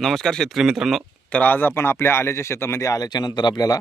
नमस्कार शेतकरी मित्रांनो. तर आज आपण आपल्या आल्याच्या शेतामध्ये आल्याच्यानंतर आपल्याला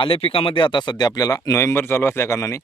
आले पिकामध्ये आता सध्या आपल्याला नोव्हेंबर चालू असल्याकारणाने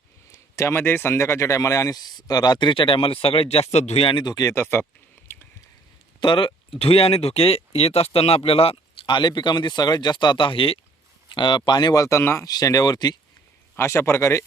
त्यामध्ये संध्याकाळच्या टायमाला आणि स- रात्रीच्या टायमाला सगळ्यात जास्त धुई आणि धुके येत असतात. तर धुई आणि धुके येत असताना आपल्याला आले पिकामध्ये सगळ्यात जास्त आता हे पाणी वाळताना शेंड्यावरती अशा प्रकारे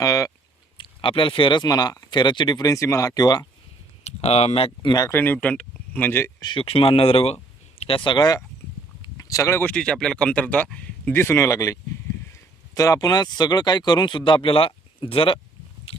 आपल्याला फेरस म्हणा फेरसची डिफरन्सी म्हणा किंवा मॅक मॅक्रोन्यूटंट म्हणजे सूक्ष्म अन्नद्रव्य या सगळ्या सगळ्या गोष्टीची आपल्याला कमतरता दिसून येऊ लागली. तर आपण सगळं काही करूनसुद्धा आपल्याला जर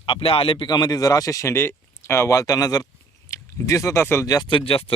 आपल्या आले पिकामध्ये जर असे शेंडे वाळताना जर दिसत असेल जास्तीत जास्त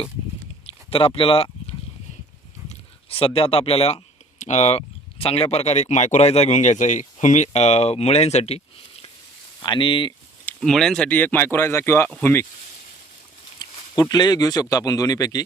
तर आपल्याला सध्या आता आपल्याला चांगल्या प्रकारे एक मायक्रोरायझा घेऊन घ्यायचा आहे हुमी मुळ्यांसाठी. आणि मुळ्यांसाठी एक मायक्रोरायझा किंवा हुमिक. कुठलेही घेऊ शकतो आपण दोन्हीपैकी.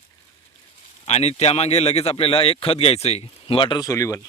आणि त्यामागे लगेच आपल्याला एक खत घ्यायचं आहे वॉटर सोल्युबल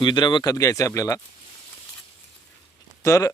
विद्रव्य खत घ्यायचं आहे आपल्याला. तर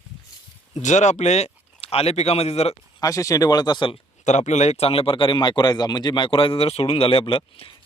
जर आपले आले पिकामध्ये जर असे शेंडे वळत असेल तर आपल्याला एक चांगल्या प्रकारे मायक्रोरायझा म्हणजे मायक्रोरायझा जर सोडून झालं आपलं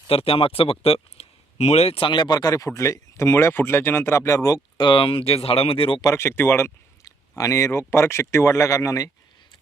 तर त्यामागचं फक्त मुळे चांगल्या प्रकारे फुटले. तर मुळ्या फुटल्याच्या नंतर आपल्या रोग जे झाडामध्ये रोगपारक शक्ती वाढन आणि रोगपारक शक्ती वाढल्या कारणाने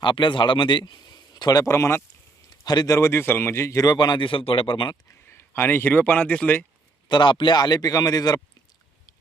आपल्या झाडामध्ये थोड्या प्रमाणात हरितद्रव्य दिसेल म्हणजे हिरव्यापाना दिसेल थोड्या प्रमाणात. आणि हिरवेपणा दिसले तर आपल्या आले पिकामध्ये जर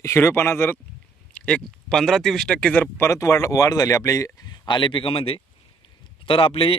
हिरवेपणा जर एक पंधरा ते वीस टक्के जर परत वाढ वाढ झाली आपल्या आले पिकामध्ये तर आपले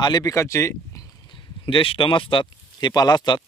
आले पिकाचे जे स्टम असतात हे पाला असतात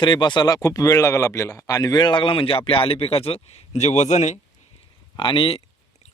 तर हे बसायला खूप वेळ लागला आपल्याला. आणि वेळ लागला म्हणजे आपल्या आले पिकाचं जे वजन आहे आणि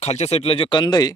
खालच्या साईडला जे कंद आहे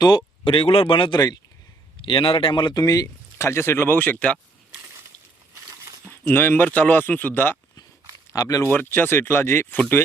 तो रेग्युलर बनत राहील. येणाऱ्या टायमाला तुम्ही खालच्या साईडला बघू शकता. नोव्हेंबर चालू असूनसुद्धा आपल्याला वरच्या साईडला जे फुटवे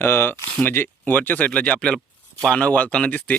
म्हणजे वरच्या साईडला जे आपल्याला पानं वाळताना दिसते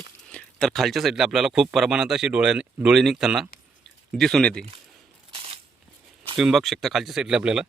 तर खालच्या साईडला आपल्याला खूप प्रमाणात अशी डोळ्याने डोळे निघताना दिसून येते. तुम्ही बघू शकता खालच्या साईडला आपल्याला.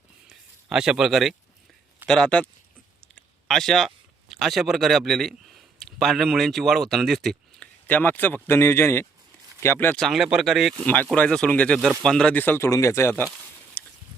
अशा प्रकारे. तर आता अशा अशा प्रकारे आपल्याला पांढऱ्या मुळ्यांची वाढ होताना दिसते. त्यामागचं फक्त नियोजन आहे की आपल्याला चांगल्या प्रकारे एक मायक्रोरायझर सोडून घ्यायचं दर पंधरा दिवसाला सोडून घ्यायचं आहे आता.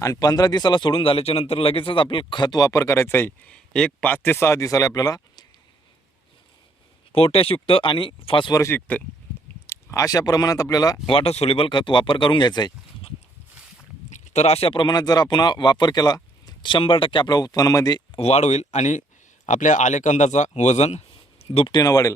आणि पंधरा दिवसाला सोडून झाल्याच्यानंतर लगेचच आपल्याला खत वापर करायचा आहे. एक पाच ते सहा दिवसाला आपल्याला पोटॅशयुक्त आणि फॉस्फरसयुक्त अशा प्रमाणात आपल्याला वॉटर सोल्युबल खत वापर करून घ्यायचा आहे. तर अशा प्रमाणात जर आपण वापर केला शंभर टक्के आपल्या उत्पन्नामध्ये वाढ होईल आणि आपल्या आलेकंदाचा वजन दुपटीनं वाढेल.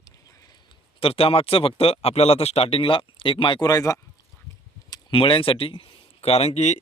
तर त्यामागचं फक्त आपल्याला आता स्टार्टिंगला एक मायक्रोरायझा मुळ्यांसाठी. कारण की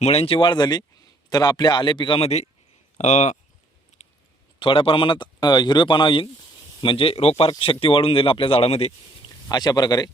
मुळ्यांची वाढ झाली तर आपल्या आले पिकामध्ये थोड्या प्रमाणात हिरवेपणा येईल. म्हणजे रोगपारक शक्ती वाढून जाईल आपल्या झाडामध्ये अशा प्रकारे.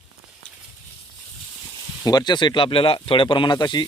वरच्या साईडला आपल्याला थोड्या प्रमाणात अशी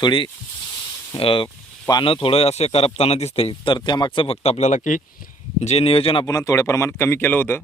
थोडी पानं थोडं असे करपताना दिसते तर त्यामागचं फक्त आपल्याला की जे नियोजन आपण थोड्या प्रमाणात कमी केलं होतं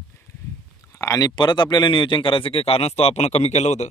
आणि परत आपल्याला नियोजन करायचं की कारणास्तव आपण कमी केलं होतं.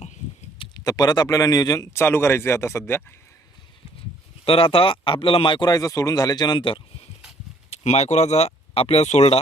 तर परत आपल्याला नियोजन चालू करायचं आहे आता सध्या. तर आता आपल्याला मायक्रोरायझा सोडून झाल्याच्यानंतर आपल्याला सोडला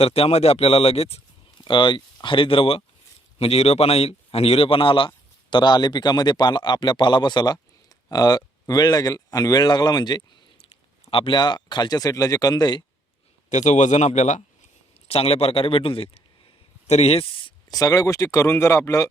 तर त्यामध्ये आपल्याला लगेच हरिद्रव म्हणजे हिरवेपणा येईल. आणि हिरवेपणा आला तर आले पिकामध्ये पाला आपल्या पाला बसायला वेळ लागेल. आणि वेळ लागला म्हणजे आपल्या खालच्या साईडला जे कंद आहे त्याचं वजन आपल्याला चांगल्या प्रकारे भेटून जाईल. तर हे सगळ्या गोष्टी करून जर आपलं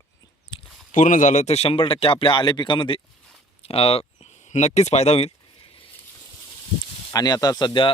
पूर्ण झालं तर शंभर टक्के आपल्या आले पिकामध्ये नक्कीच फायदा होईल. आणि आता सध्या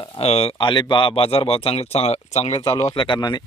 आले बा बाजारभाव चांगले चा चांगले चालू असल्या कारणाने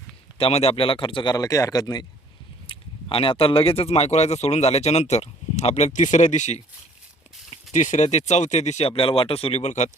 त्यामध्ये आपल्याला खर्च करायला काही हरकत नाही. आणि आता लगेचच मायक्रोरायझर सोडून झाल्याच्यानंतर आपल्याला तिसऱ्या दिवशी तिसऱ्या ते चौथ्या दिवशी आपल्याला वॉटर सोल्युबल खत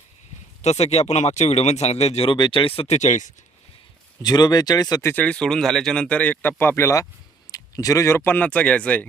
तसं की आपण मागच्या व्हिडिओमध्ये सांगितलं झिरो बेचाळीस सत्तेचाळीस. झिरो बेचाळीस सत्तेचाळीस सोडून झाल्याच्यानंतर एक टप्पा आपल्याला झिरो झिरो पन्नासचा घ्यायचा आहे.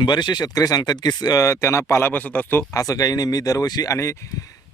बरेचसे शेतकरी सांगतात की स- त्यांना पाला बसत असतो. असं काही नाही. मी दरवर्षी आणि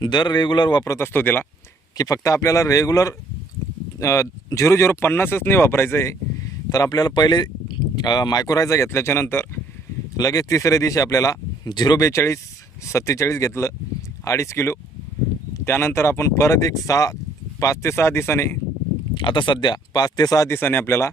दर रेग्युलर वापरत असतो त्याला. की फक्त आपल्याला रेग्युलर झिरो झिरो पन्नासच नाही वापरायचं आहे. तर आपल्याला पहिले मायक्रोरायझा घेतल्याच्यानंतर लगेच तिसऱ्या दिवशी आपल्याला झिरो बेचाळीस सत्तेचाळीस घेतलं. अडीच किलो. त्यानंतर आपण परत एक सहा पाच ते सहा दिवसाने आता सध्या पाच ते सहा दिवसाने आपल्याला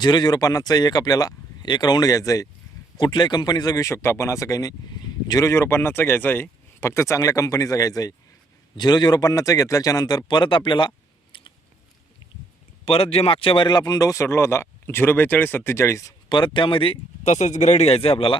झिरो झिरो पन्नासचा एक आपल्याला एक राऊंड घ्यायचा आहे. कुठल्याही कंपनीचं घेऊ शकतो आपण असं काही नाही. झिरो झिरो पन्नासचा घ्यायचा आहे. फक्त चांगल्या कंपनीचा घ्यायचा आहे. झिरो झिरो पन्नासचा घेतल्याच्यानंतर परत आपल्याला परत जे मागच्या बारीला आपण डोस सोडला होता झिरो बेचाळीस सत्तेचाळीस परत त्यामध्ये तसंच ग्रेड घ्यायचं आहे आपल्याला.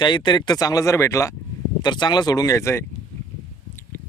त्या व्यतिरिक्त चांगला जर भेटला तर चांगला सोडून घ्यायचं आहे.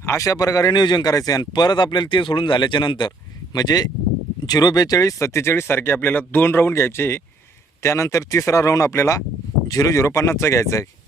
अशा प्रकारे नियोजन करायचं आहे आणि परत आपल्याला ते सोडून झाल्याच्यानंतर म्हणजे झिरो बेचाळीस सत्तेचाळीससारखे आपल्याला दोन राऊंड घ्यायचे. त्यानंतर तिसरा राऊंड आपल्याला झिरो झिरो पन्नासचा घ्यायचा आहे.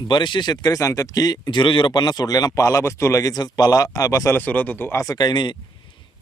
बरेचसे शेतकरी सांगतात की झिरो झिरो पन्नास सोडल्यानं पाला बसतो लगेचच पाला बसायला सुरुवात होतो. असं काही नाही.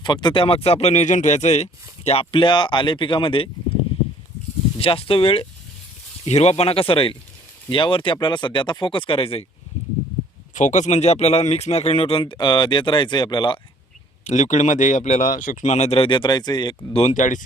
फक्त त्यामागचं आपलं नियोजन ठेवायचं आहे की आपल्या आले पिकामध्ये जास्त वेळ हिरवापणा कसा राहील यावरती आपल्याला सध्या आता फोकस करायचं आहे. फोकस म्हणजे आपल्याला मिक्स मॅक्रोन्यूट्रन देत राहायचं आहे आपल्याला. लिक्विडमध्ये आपल्याला सूक्ष्मद्रव्य देत राहायचं आहे एक दोन ते अडीच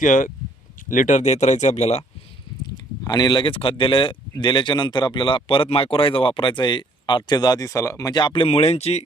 लिटर देत राहायचं आहे आपल्याला. आणि लगेच खत दिल्या दिल्याच्या नंतर आपल्याला परत मायक्रोरायझा वापरायचं आहे आठ ते दहा दिवसाला. म्हणजे आपल्या मुळ्यांची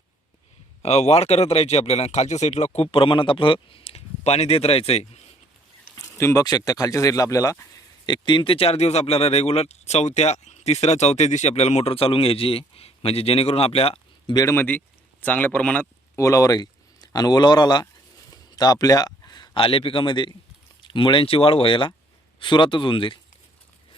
वाढ करत राहायची आपल्याला. खालच्या साईडला खूप प्रमाणात आपलं पाणी देत राहायचं आहे. तुम्ही बघू शकता खालच्या साईडला आपल्याला एक तीन ते चार दिवस आपल्याला रेग्युलर चौथ्या तिसऱ्या चौथ्या दिवशी आपल्याला मोटर चालवून घ्यायची आहे. म्हणजे जेणेकरून आपल्या बेडमध्ये चांगल्या प्रमाणात ओलावर राहील. आणि ओलावर आला तर आपल्या आले पिकामध्ये मुळ्यांची वाढ व्हायला सुरुवातच होऊन जाईल.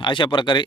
अशा प्रकारे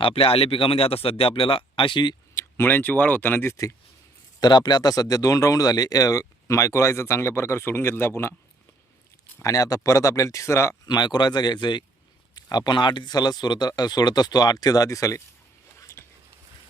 आपल्या आले पिकामध्ये आता सध्या आपल्याला अशी मुळ्यांची वाढ होताना दिसते. तर आपल्या आता सध्या दोन राऊंड झाले. मायक्रोरायचं चांगल्या प्रकारे सोडून घेतला पुन्हा. आणि आता परत आपल्याला तिसरा मायक्रोरायचा घ्यायचा आहे आपण आठ दिवसाला सोडत सोडत असतो आठ ते दहा दिवसाले.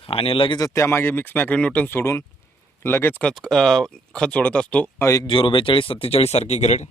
आणि लगेचच त्यामागे मिक्स मॅक्रोन्यूटन सोडून लगेच खत खत सोडत असतो. एक झिरो बेचाळीस सत्तेचाळीस सारखी ग्रेड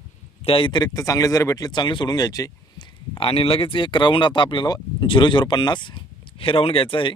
त्या व्यतिरिक्त चांगले जर भेटले चांगले सोडून घ्यायचे. आणि लगेच एक राऊंड आता आपल्याला झिरो झिरो पन्नास हे राऊंड घ्यायचं आहे.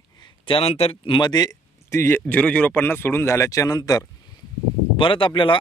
त्यानंतरमध्ये ती झिरो झिरो पन्नास सोडून झाल्याच्यानंतर परत आपल्याला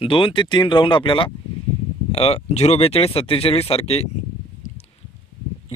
दोन ते तीन राऊंड आपल्याला झिरो बेचाळीस सत्तेचाळीस सारखे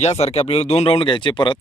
यासारखे आपल्याला दोन राऊंड घ्यायचे परत.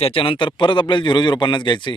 त्याच्यानंतर परत आपल्याला झिरो झिरो पन्नास आहे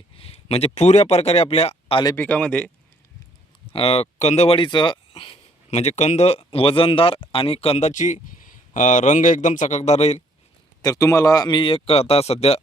म्हणजे पुऱ्या प्रकारे आपल्या आले पिकामध्ये कंदवाडीचं म्हणजे कंद वजनदार आणि कंदाची रंग एकदम चकाकदार राहील. तर तुम्हाला मी एक आता सध्या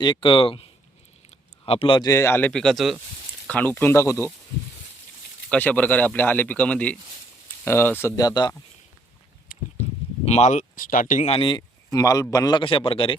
एक आपलं जे आले पिकाचं खांड उपटून दाखवतो. कशा प्रकारे आपल्या आले पिकामध्ये सध्या आता माल स्टार्टिंग आणि माल बनला कशा प्रकारे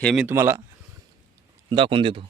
हे मी तुम्हाला दाखवून देतो.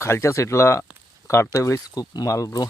खालच्या सीटला काढता वेळेस खूप माल ब्रो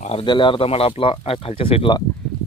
अर्ध्याला अर्धा मला आपला खालच्या साईडला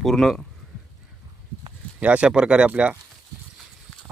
पूर्ण. या अशा प्रकारे आपल्या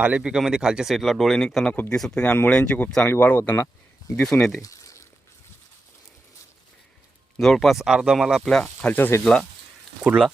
आले पिकामध्ये खालच्या साईडला डोळे निघताना खूप दिसत होते आणि मुळ्यांची खूप चांगली वाढ होताना दिसून येते. जवळपास अर्धा मला आपल्या खालच्या साईडला खुडला.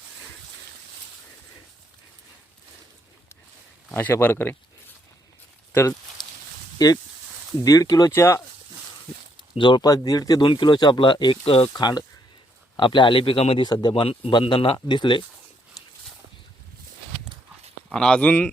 अशा प्रकारे. तर एक दीड किलोच्या जवळपास दीड ते दोन किलोचा आपला एक खांड आपल्या आले पिकामध्ये सध्या बन बनताना दिसले. आणि अजून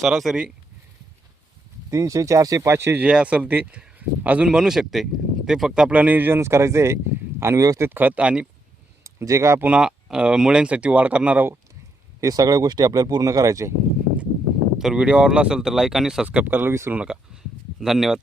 सरासरी तीनशे चारशे पाचशे जे असेल ते अजून बनू शकते. ते फक्त आपल्याला नियोजनच करायचं आहे आणि व्यवस्थित खत आणि जे काय पुन्हा मुळ्यांसाठी वाढ करणार आहोत हे सगळ्या गोष्टी आपल्याला पूर्ण करायचे तर व्हिडिओ आवडला असेल तर लाईक आणि सबस्क्राईब करायला विसरू नका. धन्यवाद.